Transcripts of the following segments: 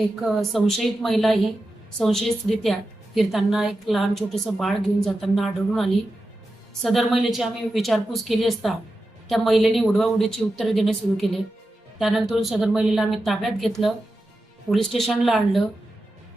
एक संशयित महिला ही संशयितरित्या फिरताना एक लहान छोटंसं बाळ घेऊन जाताना आढळून आली. सदर महिलेची आम्ही विचारपूस केली असता त्या महिलेने उडवाउडीची उत्तरे देणे सुरू केले. त्यानंतर सदर महिलेला आम्ही ताब्यात घेतलं पोलीस स्टेशनला आणलं.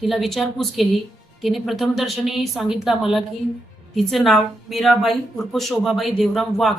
तिला विचारपूस केली. तिने प्रथमदर्शनी सांगितलं मला की तिचं नाव मीराबाई उर्फ शोभाबाई देवराम वाघ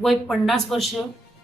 वय पन्नास वर्ष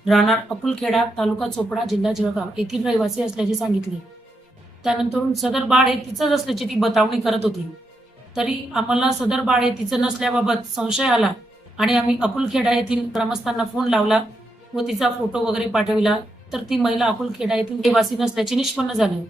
राहणार अकुलखेडा तालुका चोपडा जिल्हा जळगाव येथील रहिवासी असल्याचे सांगितले. त्यानंतर सदर बाळ हे तिचंच असल्याची ती बतावणी करत होती. तरी आम्हाला सदर बाळ हे तिचं नसल्याबाबत संशय आला आणि आम्ही अकुलखेडा येथील ग्रामस्थांना फोन लावला व तिचा फोटो वगैरे पाठविला. तर ती महिला अकुलखेडा येथील निवासी नसल्याचे निष्पन्न झाले.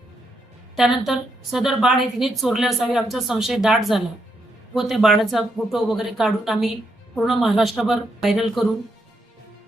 त्यानंतर सदर बाळ हे तिने चोरले असावे आमचा संशय दाट झाला व त्या बाळाचा फोटो वगैरे काढून आम्ही पूर्ण महाराष्ट्रभर व्हायरल करून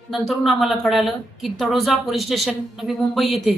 नंतरून आम्हाला कळालं की तळोजा पोलीस स्टेशन नवी मुंबई येथे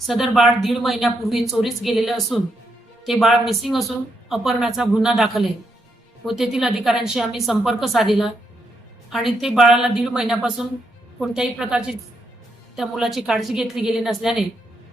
सदर बाळ दीड महिन्यापूर्वी चोरीस गेलेले असून ते बाळ मिसिंग असून अपहरणाचा गुन्हा दाखल आहे. व तेथील अधिकाऱ्यांशी आम्ही संपर्क साधला आणि ते बाळाला दीड महिन्यापासून कोणत्याही प्रकारची त्या मुलाची काळजी घेतली गेली नसल्याने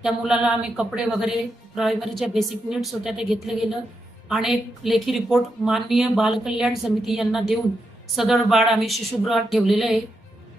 त्या मुलाला आम्ही कपडे वगैरे प्रायमरीच्या बेसिक नीड्स होत्या ते घेतलं गेलं आणि एक लेखी रिपोर्ट माननीय बालकल्याण समिती यांना देऊन सदर बाळ आम्ही शिशुगृहात ठेवलेलं आहे.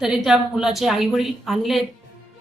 तरी त्या मुलाचे आईवडील आलेले आहेत.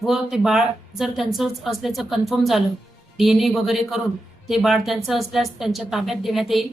व ते बाळ जर त्यांचंच असल्याचं कन्फर्म झालं डी एन ए वगैरे करून ते बाळ त्यांचं असल्यास त्यांच्या ताब्यात देण्यात येईल.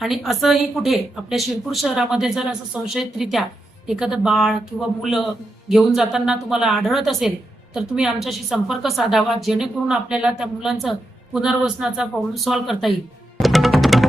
आणि असंही कुठे आपल्या शिरपूर शहरामध्ये जर असं संशयितरित्या एखादं बाळ किंवा मुलं घेऊन जाताना तुम्हाला आढळत असेल तर तुम्ही आमच्याशी संपर्क साधावा जेणेकरून आपल्याला त्या मुलांचं पुनर्वसनाचा प्रॉब्लेम सॉल्व्ह करता येईल.